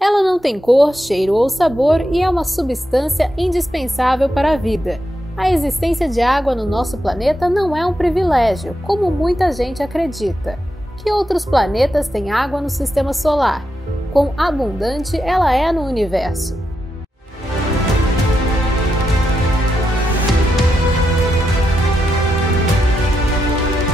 Ela não tem cor, cheiro ou sabor e é uma substância indispensável para a vida. A existência de água no nosso planeta não é um privilégio, como muita gente acredita. Que outros planetas têm água no sistema solar? Quão abundante ela é no universo?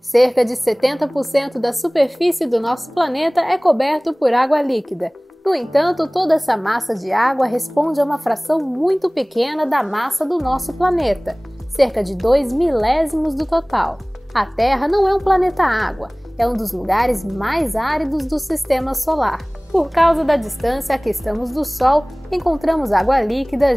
Cerca de 70% da superfície do nosso planeta é coberto por água líquida. No entanto, toda essa massa de água responde a uma fração muito pequena da massa do nosso planeta, cerca de 2 milésimos do total. A Terra não é um planeta água, é um dos lugares mais áridos do sistema solar. Por causa da distância a que estamos do Sol, encontramos água líquida,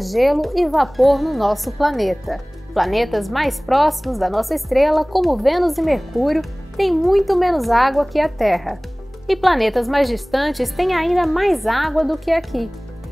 gelo e vapor no nosso planeta. Planetas mais próximos da nossa estrela, como Vênus e Mercúrio, têm muito menos água que a Terra. E planetas mais distantes têm ainda mais água do que aqui.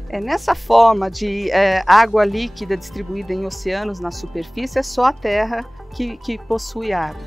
É, nessa forma de é, água líquida distribuída em oceanos na superfície, é só a Terra que, que possui água.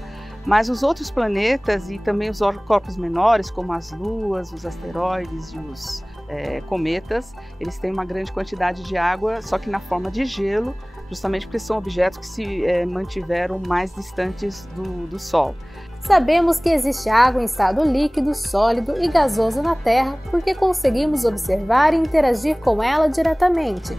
Mas os outros planetas e também os corpos menores, como as luas, os asteroides e os é, cometas, eles têm uma grande quantidade de água, só que na forma de gelo, justamente porque são objetos que se é, mantiveram mais distantes do, do Sol. Sabemos que existe água em estado líquido, sólido e gasoso na Terra porque conseguimos observar e interagir com ela diretamente.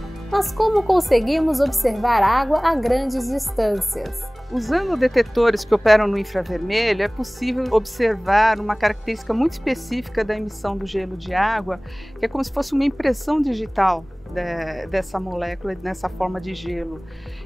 Mas como conseguimos observar água a grandes distâncias? Usando detetores que operam no infravermelho, é possível observar uma característica muito específica da emissão do gelo de água, que é como se fosse uma impressão digital de, dessa molécula nessa forma de gelo.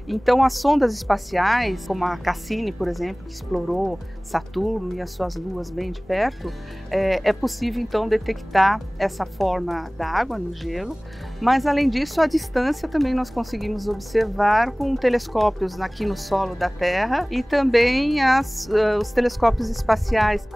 Então, as sondas espaciais, como a Cassini, por exemplo, que explorou Saturno e as suas luas bem de perto, é, é possível então detectar essa forma da água no gelo. Mas, além disso, a distância também nós conseguimos observar com telescópios aqui no solo da Terra e também as, uh, os telescópios espaciais.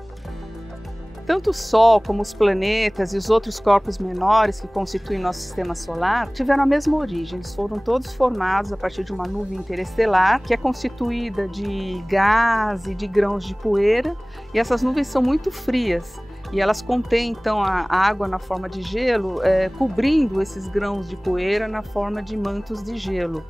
Tanto o Sol como os planetas e os outros corpos menores que constituem nosso sistema solar tiveram a mesma origem. Eles foram todos formados a partir de uma nuvem interestelar que é constituída de gás e de grãos de poeira, e essas nuvens são muito frias e elas contêm então a água na forma de gelo, é, cobrindo esses grãos de poeira na forma de mantos de gelo.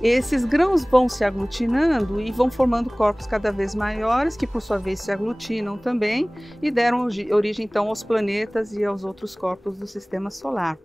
Esses grãos vão se aglutinando e vão formando corpos cada vez maiores, que por sua vez se aglutinam também e deram origem então aos planetas e aos outros corpos do sistema solar.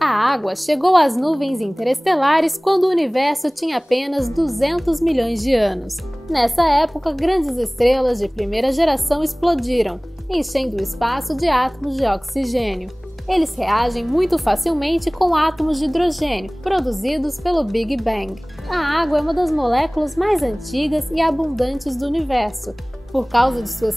A água chegou às nuvens interestelares quando o universo tinha apenas 200 milhões de anos. Nessa época, grandes estrelas de primeira geração explodiram, enchendo o espaço de átomos de oxigênio. Eles reagem muito facilmente com átomos de hidrogênio produzidos pelo Big Bang. A água é uma das moléculas mais antigas e abundantes do universo. Por causa de suas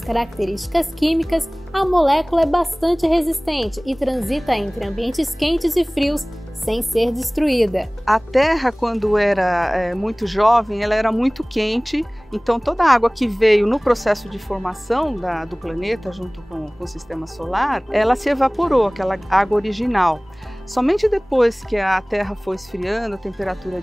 características químicas, a molécula é bastante resistente e transita entre ambientes quentes e frios sem ser destruída. A Terra, quando era é, muito jovem, ela era muito quente, então toda a água que veio no processo de formação da, do planeta junto com, com o sistema solar, ela se evaporou, aquela água original. Somente depois que a Terra foi esfriando, a temperatura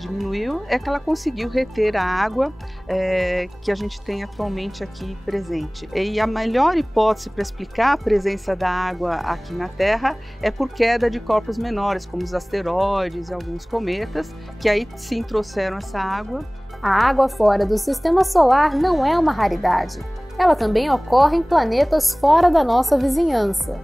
diminuiu, é que ela conseguiu reter a água é, que a gente tem atualmente aqui presente. E a melhor hipótese para explicar a presença da água aqui na Terra é por queda de corpos menores, como os asteroides e alguns cometas, que aí sim trouxeram essa água. A água fora do sistema solar não é uma raridade. Ela também ocorre em planetas fora da nossa vizinhança.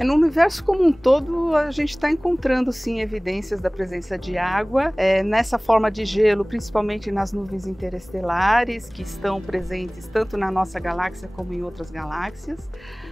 É, no universo como um todo, a gente está encontrando sim evidências da presença de água é, nessa forma de gelo, principalmente nas nuvens interestelares, que estão presentes tanto na nossa galáxia como em outras galáxias.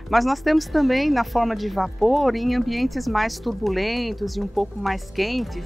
Mas nós temos também na forma de vapor em ambientes mais turbulentos e um pouco mais quentes.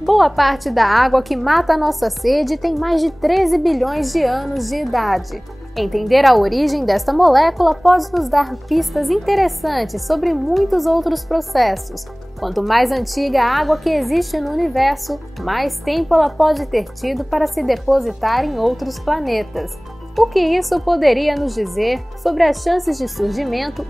Boa parte da água que mata a nossa sede tem mais de 13 bilhões de anos de idade. Entender a origem desta molécula pode nos dar pistas interessantes sobre muitos outros processos. Quanto mais antiga a água que existe no universo, mais tempo ela pode ter tido para se depositar em outros planetas. O que isso poderia nos dizer sobre as chances de surgimento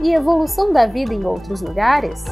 e evolução da vida em outros lugares?